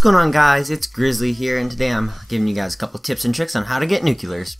What's going on guys, it's Gryzzly here and today I'm giving you guys a couple tips and tricks on how to get nuclears.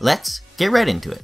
Let's get right into it.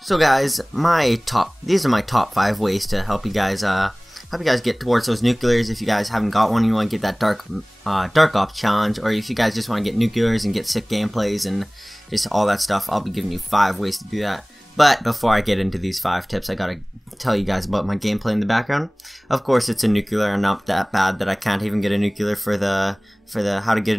So guys, my top, these are my top 5 ways to help you guys, uh, help you guys get towards those nuclears if you guys haven't got one you want to get that dark, uh, dark ops challenge or if you guys just want to get nuclears and get sick gameplays and just all that stuff, I'll be giving you 5 ways to do that. But before I get into these 5 tips, I gotta tell you guys about my gameplay in the background. Of course, it's a nuclear, and not that bad that I can't even get a nuclear for the for the how to get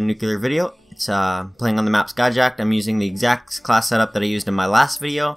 a nuclear video. It's uh, playing on the map Skyjacked. I'm using the exact class setup that I used in my last video.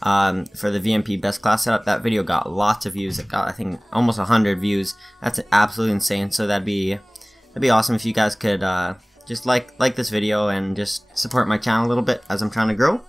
Um, for the VMP best class setup, that video got lots of views. It got I think almost 100 views. That's absolutely insane. So that'd be that'd be awesome if you guys could uh, just like like this video and just support my channel a little bit as I'm trying to grow.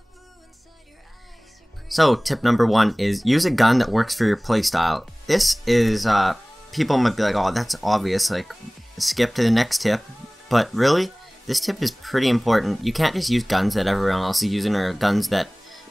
So tip number one is use a gun that works for your playstyle. This is, uh, people might be like, oh, that's obvious, like, skip to the next tip. But really, this tip is pretty important. You can't just use guns that everyone else is using or guns that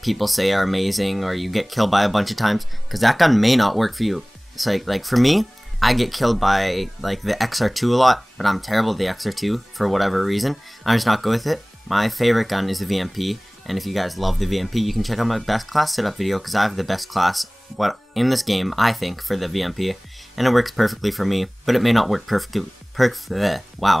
people say are amazing or you get killed by a bunch of times because that gun may not work for you. It's like, like for me, I get killed by like the XR2 a lot, but I'm terrible at the XR2 for whatever reason. I'm just not good with it. My favorite gun is the VMP, and if you guys love the VMP, you can check out my best class setup video because I have the best class what in this game, I think, for the VMP. And it works perfectly for me, but it may not work perfectly. Perf wow,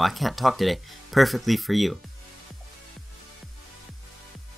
I can't talk today. Perfectly for you.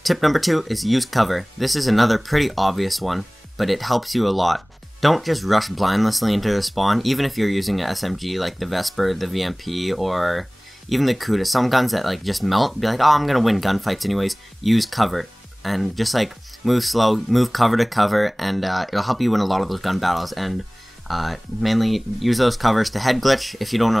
Tip number two is use cover. This is another pretty obvious one, but it helps you a lot. Don't just rush blindlessly into the spawn, even if you're using an SMG like the Vesper, the VMP, or even the Kuda, some guns that like just melt, be like, oh, I'm gonna win gunfights anyways. Use cover and just like move slow, move cover to cover, and uh, it'll help you win a lot of those gun battles. And uh, mainly use those covers to head glitch. If you don't know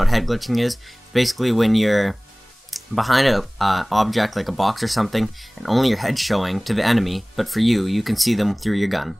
what head glitching is, basically when you're behind a uh, object like a box or something, and only your head showing to the enemy, but for you, you can see them through your gun.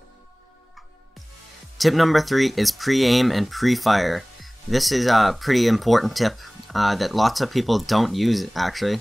Tip number three is pre-aim and pre-fire. This is a pretty important tip uh, that lots of people don't use actually.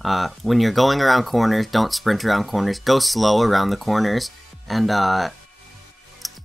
Uh, when you're going around corners, don't sprint around corners. Go slow around the corners, and uh,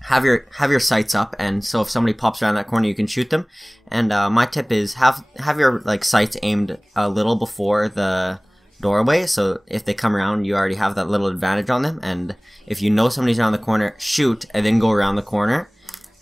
have your have your sights up. And so if somebody pops around that corner, you can shoot them. And uh, my tip is have have your like sights aimed a little before the doorway. So if they come around, you already have that little advantage on them. And if you know somebody's around the corner, shoot and then go around the corner.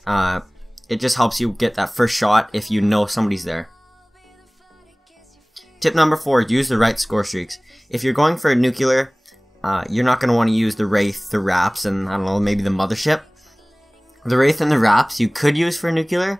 Uh, it just helps you get that first shot if you know somebody's there. Tip number four, use the right score streaks. If you're going for a nuclear, uh, you're not going to want to use the Wraith, the Raps, and I don't know, maybe the Mothership. The Wraith and the Raps you could use for a nuclear,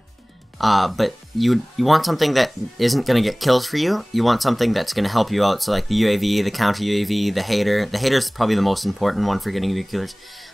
uh, but you you want something that isn't going to get kills for you. You want something that's going to help you out. So like the UAV, the counter UAV, the Hater. The Hater is probably the most important one for getting nuclears.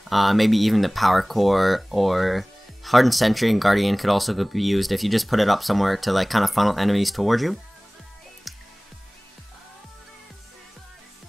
Uh, maybe even the Power Core or Hardened Sentry and Guardian could also be used if you just put it up somewhere to like kind of funnel enemies towards you.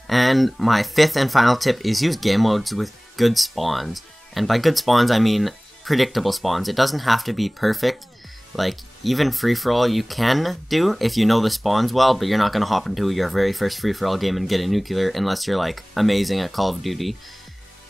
And my fifth and final tip is use game modes with good spawns. And by good spawns, I mean predictable spawns. It doesn't have to be perfect. Like, even free-for-all you can do if you know the spawns well, but you're not going to hop into your very first free-for-all game and get a nuclear unless you're, like, amazing at Call of Duty.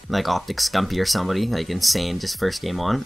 Like Optic Scumpy or somebody, like, insane just first game on.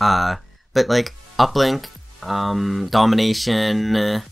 Uh, but, like, Uplink, um, Domination,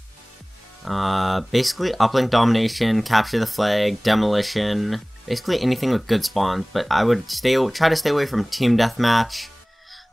uh, basically uplink domination, capture the flag, demolition, basically anything with good spawns. But I would stay try to stay away from team deathmatch,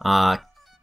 uh,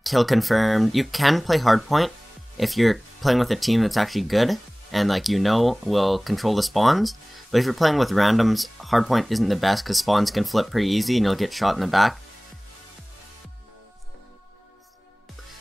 kill confirmed. You can play hardpoint if you're playing with a team that's actually good and like you know will control the spawns. But if you're playing with randoms, hardpoint isn't the best because spawns can flip pretty easy and you'll get shot in the back.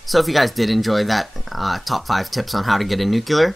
So if you guys did enjoy that uh, top 5 tips on how to get a nuclear,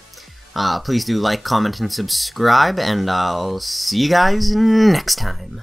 uh, please do like, comment, and subscribe, and I'll see you guys next time.